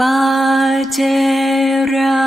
ปาเจรา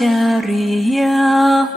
จาริยาห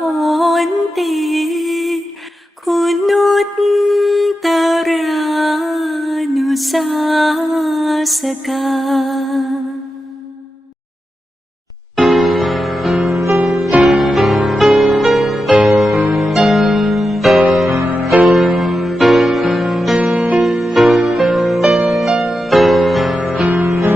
นตีคุณุตตรานุสาสกา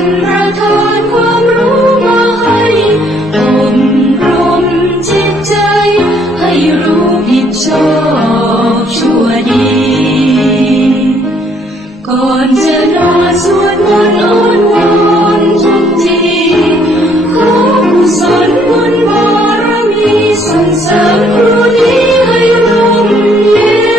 ที่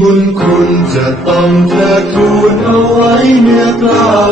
บุญคุณจะต้องเธอทูลเอาไว้เนื้อกล่าว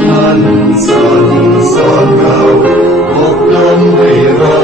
ท่านสอนสอนเราอบรมให้เรา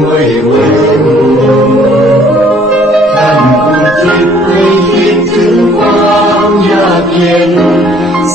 ไม่เว้นท่านอุทิศให้คิดถึงความยากเย็น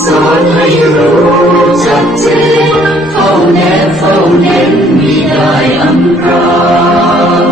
สอนให้รู้จักเจนเฝ้าแนบเฝ้าเน้นมีได้อำพราง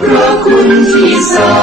พระคุณที่สา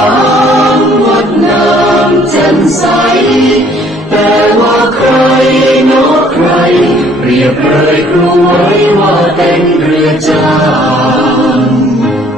แต่ว่าใครเนาะใคร เปรียบเลยครูไว้ว่าเป็นเรือจาง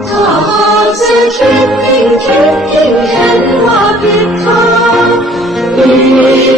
ถ้าหากจะคิดยิ่งคิดยิ่งเห็นว่าผิดทางมี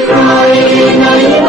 ใครไหน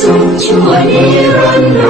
สุขชั่วนิรันด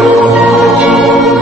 ร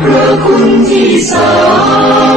พระคุณที่สา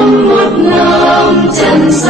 มงดงามแจ่มใส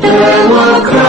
แต่ว่าใคร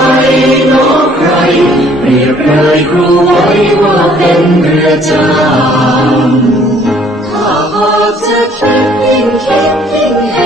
นอะใคร เปรียบเลยครูไว้ว่าเป็นเรือจางถ้าหากจะคิดยิ่งคิดยิ่ง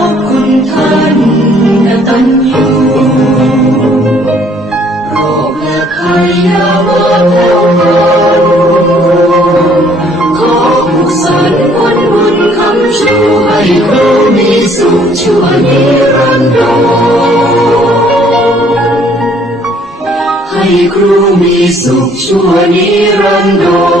สุขชั่วนิรันดร